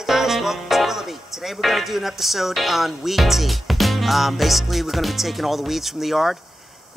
Hi guys, welcome to Willoughby. Today we're going to do an episode on weed tea. Um, basically, we're going to be taking all the weeds from the yard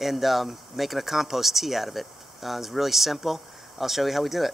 and um, making a compost tea out of it. Uh, it's really simple. I'll show you how we do it.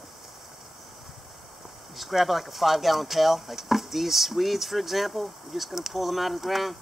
Just grab like a five gallon pail, like these weeds for example. We're just going to pull them out of the ground,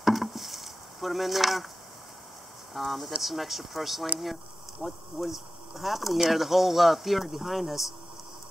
put them in there. Um, I got some extra purslane here. What was happening here, the whole uh, theory behind this,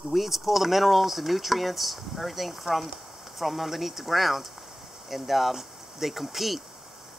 the weeds pull the minerals, the nutrients, everything from, from underneath the ground, and um, they compete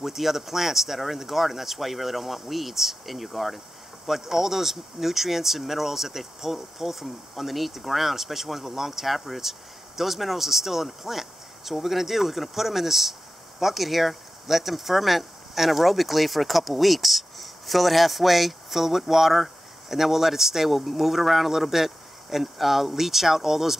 with the other plants that are in the garden. That's why you really don't want weeds in your garden. But all those nutrients and minerals that they've pulled, from underneath the ground, especially ones with long tap roots, those minerals are still in the plant. So what we're going to do, we're going to put them in this bucket here, let them ferment anaerobically for a couple weeks, fill it halfway, fill it with water, and then we'll let it stay. We'll move it around a little bit and uh, leach out all those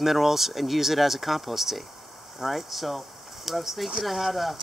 minerals and use it as a compost tea. All right, so what I was thinking, I had uh,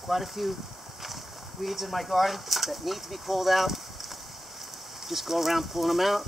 quite a few weeds in my garden that need to be pulled out. Just go around pulling them out.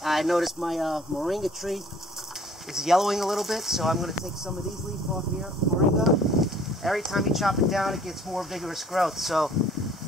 I noticed my uh, moringa tree is yellowing a little bit, so I'm going to take some of these leaves off here, moringa. Every time you chop it down, it gets more vigorous growth. So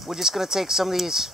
we're just going to take some of these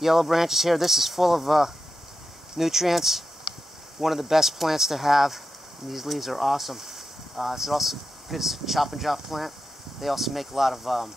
yellow branches here. This is full of uh, nutrients. One of the best plants to have. And these leaves are awesome. Uh, it's also good as a chop and drop plant. They also make a lot of, um,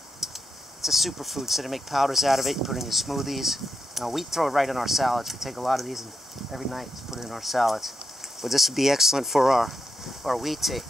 it's a superfood, so they make powders out of it. You put it in your smoothies. Now, we throw it right in our salads. We take a lot of these and every night to put it in our salads. But this would be excellent for our, our weed tea.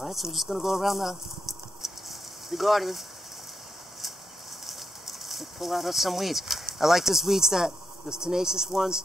Alright, so we're just going to go around the, the garden and pull out some weeds. I like those weeds that, those tenacious ones.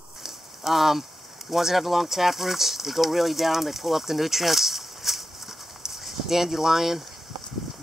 Um, the ones that have the long tap roots, they go really down, they pull up the nutrients. Dandelion,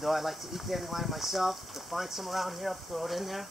though I like to eat dandelion myself, to find some around here, I'll throw it in there.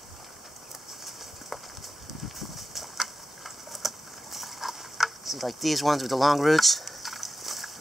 See, like these ones with the long roots,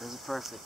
those are perfect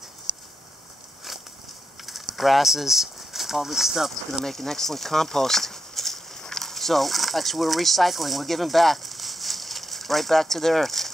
grasses, all this stuff is going to make an excellent compost. So actually we're recycling, we're giving back, right back to the earth.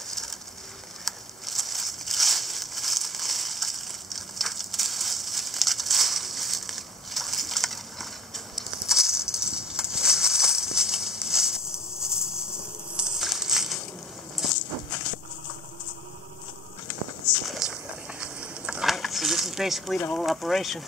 Alright, so this is basically the whole operation.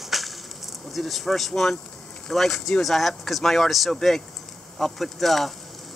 We'll do this first one. What I like to do is I have, because my yard is so big, I'll put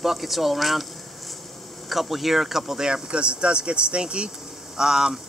buckets all around. A couple here, a couple there, because it does get stinky. Um,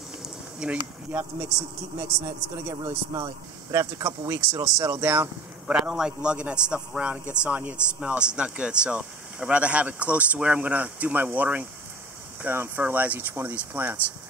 you know, you, you, have to mix it, keep mixing it. It's going to get really smelly. But after a couple weeks, it'll settle down. But I don't like lugging that stuff around. It gets on you, it smells. It's not good. So I'd rather have it close to where I'm going to do my watering, um, fertilize each one of these plants.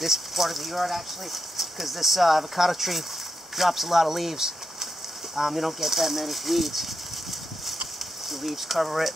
This part of the yard actually because this uh, avocado tree drops a lot of leaves. Um, you don't get that many weeds. The leaves cover it.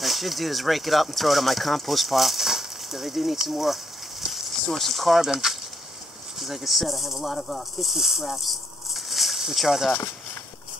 What I should do is rake it up and throw it on my compost pile because I do need some more source of carbon. Because like I said, I have a lot of uh, kitchen scraps, which are the,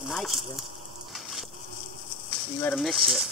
nitrogen. You got to mix it.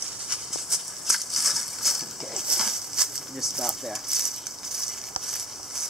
Just stop there.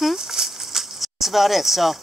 Hmm? That's about it. So,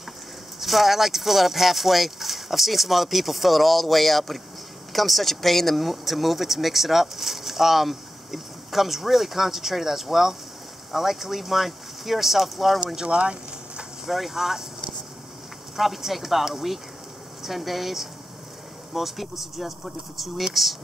about, I like to fill it up halfway. I've seen some other people fill it all the way up, but it becomes such a pain to, mo to move it, to mix it up. Um, it becomes really concentrated as well. I like to leave mine here, South Florida, in July. Very hot. Probably take about a week, 10 days. Most people suggest putting it for two weeks,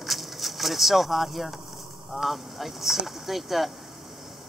but it's so hot here. Um, I seem to think that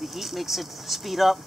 the heat makes it speed up,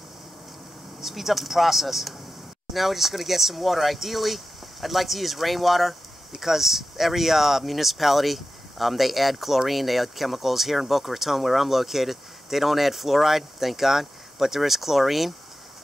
speeds up the process. Now we're just going to get some water. Ideally, I'd like to use rainwater because every uh, municipality, um, they add chlorine, they add chemicals. Here in Boca Raton, where I'm located, they don't add fluoride, thank God, but there is chlorine.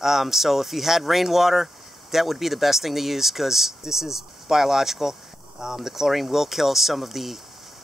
Um, so if you had rainwater, that would be the best thing to use because this is biological. Um, the chlorine will kill some of the,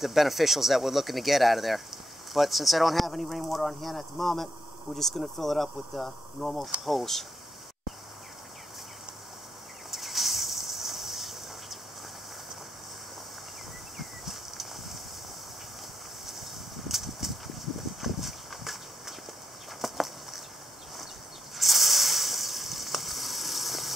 the beneficials that we're looking to get out of there. But since I don't have any rainwater on hand at the moment, we're just going to fill it up with the normal hose.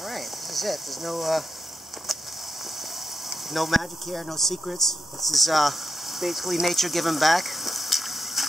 All right, this is it. There's no uh no magic here, no secrets. This is uh, basically nature giving back.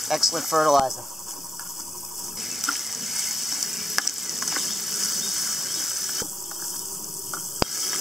Excellent fertilizer.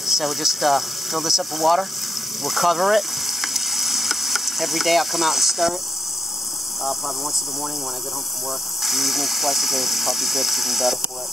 So we'll just uh, fill this up with water. We'll cover it. Every day I'll come out and stir it. Uh, probably once in the morning when I get home from work. In the evening, twice a day is probably good, even better for it.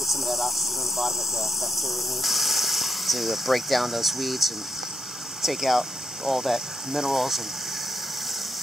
Get some of that oxygen on the bottom that the bacteria needs to uh, break down those weeds and take out all that minerals and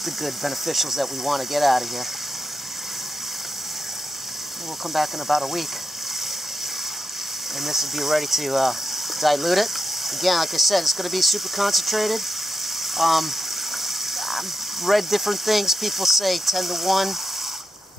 the good beneficials that we want to get out of here. And we'll come back in about a week. And this will be ready to uh, dilute it. Again, like I said, it's going to be super concentrated. Um, I've read different things. People say 10 to 1.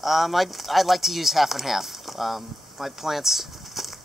Um, I, I like to use half and half. Um, my plants,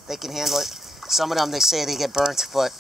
they can handle it. Some of them, they say they get burnt, but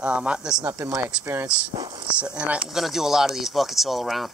um, I, that's not been my experience. So, and I'm going to do a lot of these buckets all around.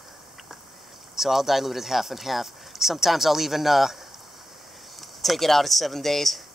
So I'll dilute it half and half. Sometimes I'll even uh, take it out at seven days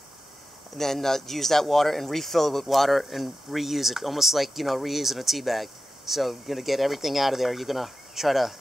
and then uh, use that water and refill it with water and reuse it, almost like, you know, reusing a tea bag. So you're going to get everything out of there. You're going to try to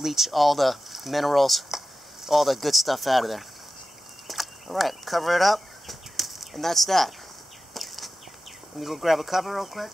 leach all the minerals, all the good stuff out of there. All right, cover it up, and that's that. Let me go grab a cover real quick.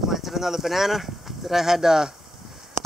Planted another banana that I had uh,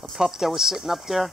a pup that was sitting up there.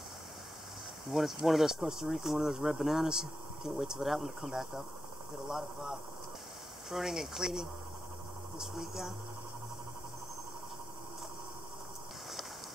One of, one of those Costa Rican, one of those red bananas. Can't wait for that one to come back up. Did a lot of uh, pruning and cleaning this weekend.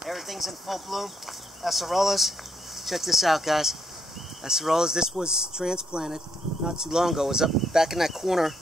Everything's in full bloom. Acerolas. Check this out, guys. Acerolas, this was transplanted not too long ago. It was up back in that corner.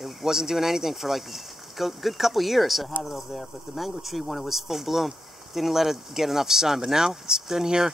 It wasn't doing anything for like a good couple years. I had it over there, but the mango tree, when it was full bloom, didn't let it get enough sun. But now it's been here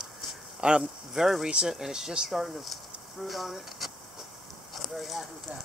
um, very recent, and it's just starting to fruit on it. I'm very happy with that.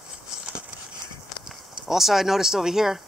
Also, I noticed over here,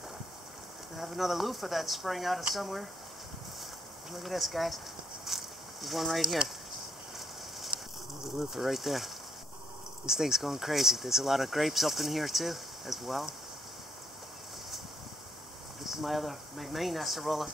I have another loofah that's sprang out of somewhere. Look at this, guys. There's one right here. A right there. This thing's going crazy. There's a lot of grapes up in here too, as well. This is my other, my main acerola.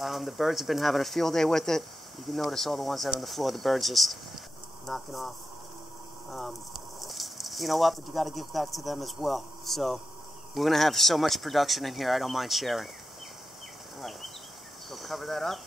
Um, the birds have been having a field day with it. You can notice all the ones that are on the floor, the birds just knocking off. Um, you know what, but you got to give back to them as well. So we're going to have so much production in here, I don't mind sharing. All right, let's go cover that up.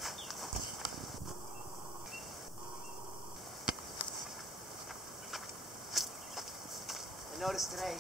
I noticed today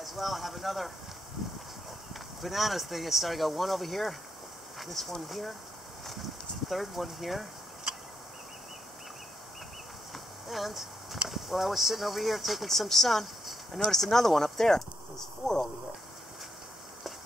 as well, I have another bananas thing. It's starting to go one over here, this one here, third one here, and while I was sitting over here taking some sun, I noticed another one up there. There's four over here.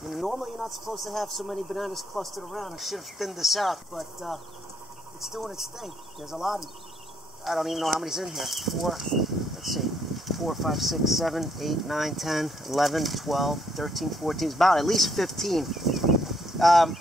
You know, normally you're not supposed to have so many bananas clustered around. I should have thinned this out, but uh, it's doing its thing. There's a lot of, I don't even know how many's in here. Four, let's see, four, five, six, seven, eight, nine, 10, 11, 12, 13, 14, about at least 15. Um,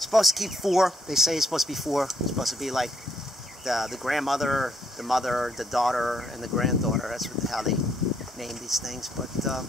supposed to keep four. They say it's supposed to be four. It's supposed to be like the, the grandmother, the mother, the daughter, and the granddaughter. That's how they name these things. But um,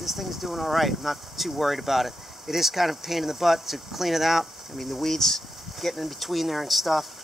this thing is doing all right. I'm not too worried about it. It is kind of a pain in the butt to clean it out. I mean, the weeds getting in between there and stuff.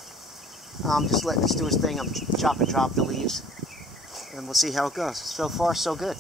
I'm just letting this do its thing. I'm chopping drop the leaves. And we'll see how it goes. So far, so good.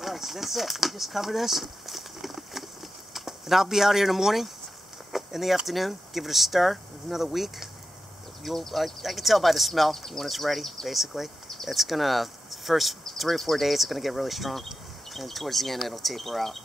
Alright, so that's it. We just cover this. And I'll be out here in the morning, in the afternoon, give it a stir, another week. You'll, I, I can tell by the smell when it's ready, basically. It's gonna, first three or four days, it's gonna get really strong. And towards the end, it'll taper out.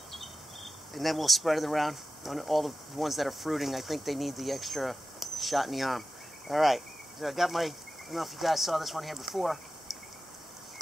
And then we'll spread it around on all the ones that are fruiting. I think they need the extra shot in the arm. All right, so I got my, I don't know if you guys saw this one here before.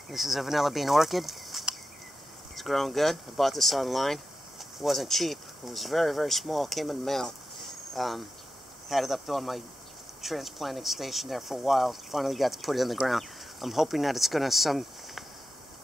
This is a vanilla bean orchid. It's growing good. I bought this online. It wasn't cheap. It was very, very small. Came in the mail. Um, had it up on my transplanting station there for a while. Finally got to put it in the ground. I'm hoping that it's going to some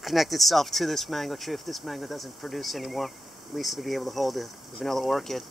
connect itself to this mango tree. If this mango doesn't produce anymore, least it'll be able to hold the, the vanilla orchid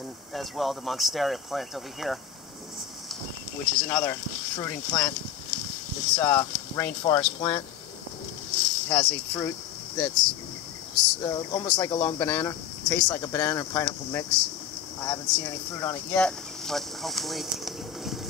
and as well the monstera plant over here. which is another fruiting plant. It's a rainforest plant. It has a fruit that's uh, almost like a long banana. Tastes like a banana and pineapple mix. I haven't seen any fruit on it yet, but hopefully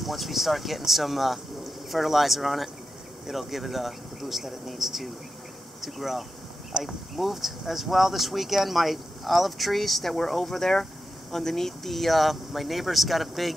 once we start getting some uh, fertilizer on it, it'll give it uh, the boost that it needs to, to grow. I moved as well this weekend my olive trees that were over there underneath the, uh, my neighbor's got a big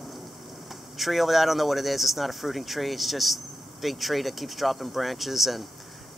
tree over there. I don't know what it is. It's not a fruiting tree. It's just big tree that keeps dropping branches and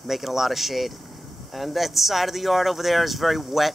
making a lot of shade. And that side of the yard over there is very wet.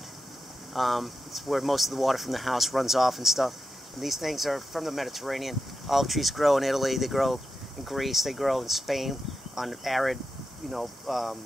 Um, it's where most of the water from the house runs off and stuff. And these things are from the Mediterranean. Olive trees grow in Italy. They grow in Greece. They grow in Spain on arid, you know, um,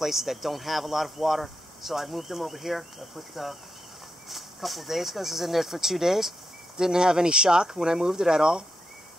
places that don't have a lot of water. So I moved them over here. I put uh, a couple days because it was in there for two days. Didn't have any shock when I moved it at all.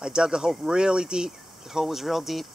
I dug a hole really deep. The hole was real deep.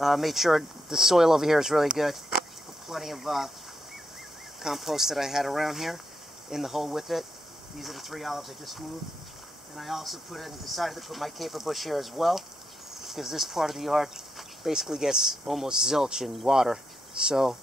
Uh, made sure the soil over here is really good. Put plenty of uh, compost that I had around here in the hole with it. These are the three olives I just moved. And I also put in, decided to put my caper bush here as well because this part of the yard basically gets almost zilch in water. So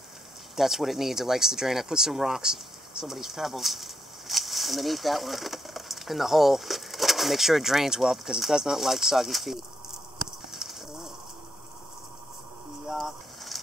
that's what it needs. It likes to drain. I put some rocks, some of these pebbles underneath that one in the hole to make sure it drains well because it does not like soggy feet. The, uh, I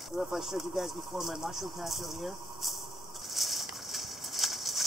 don't know if I showed you guys before my mushroom patch over here.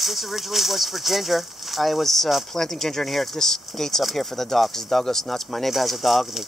This originally was for ginger. I was uh, planting ginger in here. This gate's up here for the dog because the dog goes nuts. My neighbor has a dog and he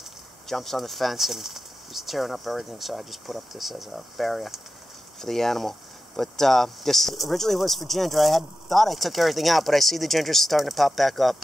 jumps on the fence and he's tearing up everything. So I just put up this as a barrier for the animal. But uh, this originally was for ginger. I had thought I took everything out, but I see the ginger starting to pop back up.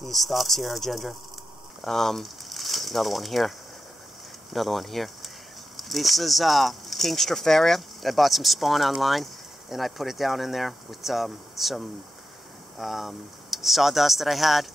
These stalks here are ginger. Um, another one here. Another one here. This is uh, King Stropharia. I bought some spawn online and I put it down in there with um, some um, sawdust that I had.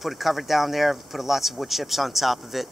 Put it covered down there, put lots of wood chips on top of it.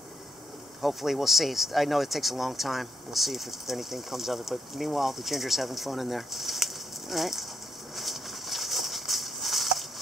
Hopefully we'll see. I know it takes a long time. We'll see if anything comes of it. But meanwhile, the ginger's having fun in there. All right.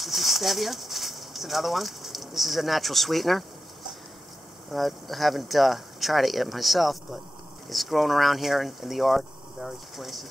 This is stevia. It's another one. This is a natural sweetener. Uh, I haven't uh, tried it yet myself, but it's grown around here in, in the yard, in various places.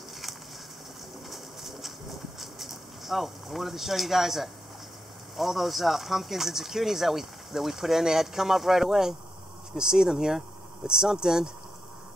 Oh, I wanted to show you guys that all those uh, pumpkins and zucchinis that we that we put in, they had come up right away. You see them here. But something,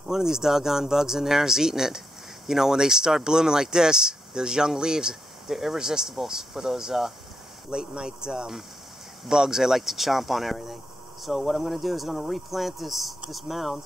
one of these doggone bugs in there is eating it. You know, when they start blooming like this, those young leaves, they're irresistible for those uh, late night um, bugs. They like to chomp on everything. So what I'm going to do is I'm going to replant this this mound.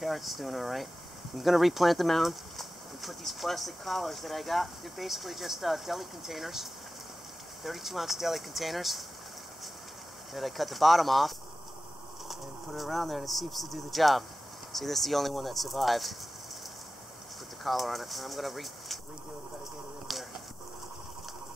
Carrot's doing all right. I'm going to replant the mound and put these plastic collars that I got. They're basically just uh, deli containers, 32 ounce deli containers that I cut the bottom off and put it around there and it seems to do the job. See, this is the only one that survived. Put the collar on it. I'm going to re redo it, but I get it in here.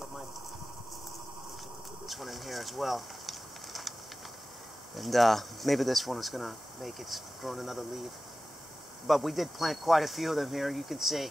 Get my, put this one in here as well. And uh, maybe this one is going to make it grow another leaf but we did plant quite a few of them here. You can see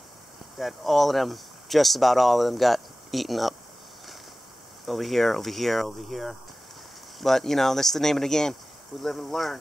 that all of them, just about all of them, got eaten up. Over here, over here, over here. But, you know, that's the name of the game. We live and learn.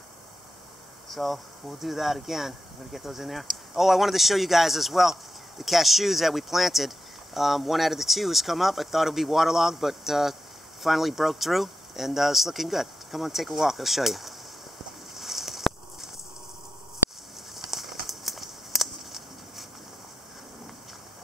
So, we'll do that again. I'm going to get those in there. Oh, I wanted to show you guys as well the cashews that we planted. Um, one out of the two has come up. I thought it would be waterlogged, but uh, finally broke through, and uh, it's looking good. Come on, take a walk. I'll show you.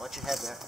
Watch your head there.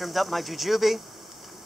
Trimmed up my jujube. It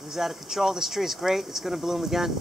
was out of control. This tree is great. It's going to bloom again.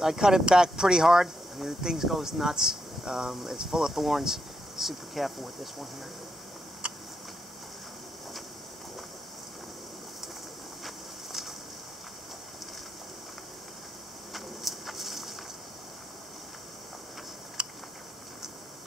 I cut it back pretty hard. I mean, the thing goes nuts. Um, it's full of thorns. Super careful with this one here.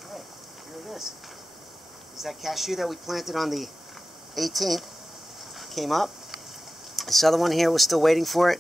Right. here. is that cashew that we planted on the 18th came up. This other one here was still waiting for it.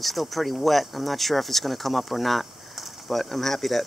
It's still pretty wet. I'm not sure if it's going to come up or not, but I'm happy that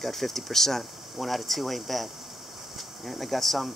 got 50%. One out of two ain't bad. And I got some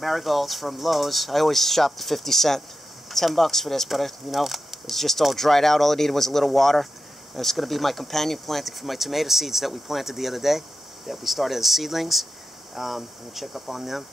marigolds from Lowe's. I always shop the 50 cent 10 bucks for this, but uh, you know, it's just all dried out. All I needed was a little water. And it's going to be my companion planting for my tomato seeds that we planted the other day, that we started as seedlings. Um, let me check up on them.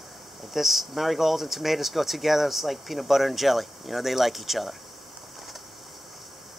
This marigolds and tomatoes go together, it's like peanut butter and jelly. You know, they like each other.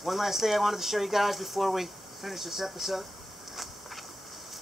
One last thing I wanted to show you guys before we finish this episode.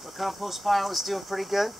My compost pile is doing pretty good.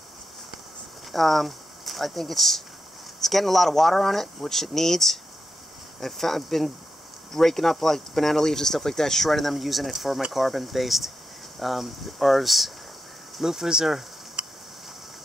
Um, I think it's it's getting a lot of water on it, which it needs. I've, found, I've been raking up like banana leaves and stuff like that, shredding them, using it for my carbon-based um, herbs. Loofahs are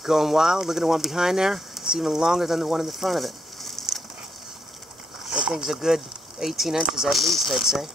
going wild. Look at the one behind there. It's even longer than the one in the front of it. That thing's a good 18 inches at least, I'd say.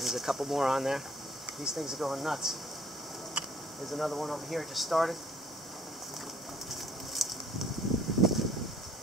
There's a couple more on there. These things are going nuts. There's another one over here, just started.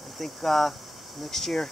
I think uh, next year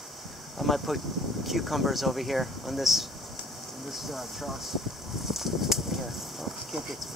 I might put cucumbers over here on this on this uh, truss. Yeah, oh, can't get it.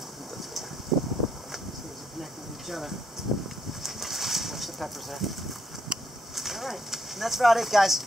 These things are connected to each other. Peppers there. All right, and that's about it, guys.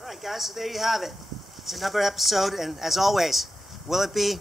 All right, guys. So there you have it. It's another episode, and as always, will it be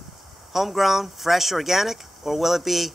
homegrown, fresh, organic, or will it be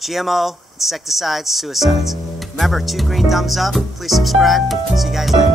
GMO, insecticides, suicides? Remember, two green thumbs up. Please subscribe. See you guys later.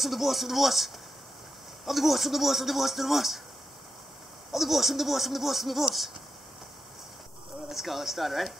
Boss, I'm the boss, I'm the boss, I'm the boss. I'm the boss, I'm the boss, I'm the boss, I'm the boss. I'm the boss, I'm the boss, I'm the boss, I'm the boss. All right, let's go, let's start, all right?